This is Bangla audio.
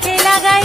que la gana.